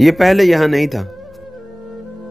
ये पहले यहाँ नहीं था।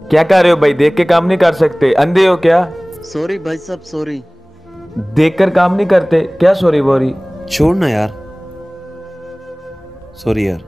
क्या कर रहे हो भाई? देख के काम नहीं कर सकते। अंधे हो क्या? सॉरी भाई साहब सॉरी देख कर काम नहीं करते। क्या सॉरी बोरी छोड़ ना यार। सॉरी यार।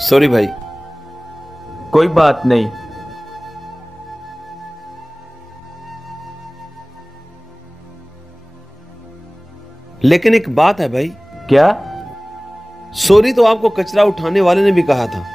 सॉरी भाई। कोई बात नहीं। लेकिन एक बात है भाई। क्या? सॉरी तो आपको कचरा उठाने वाले ने भी कहा था।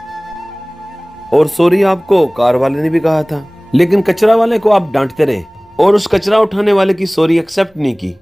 और सॉरी आपको कार वाले ने भी कहा था। लेकिन कचरा वाले को आप डांटते रहे। और उस कचरा उठाने वाले की सॉरी एक्सेप्ट नहीं की।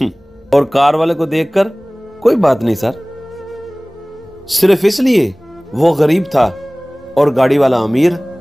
हम्म, और कार वाले को देखकर कोई बात नहीं सर। सिर्फ़ इसलिए वो गरीब था और गाड़ी वाला अमीर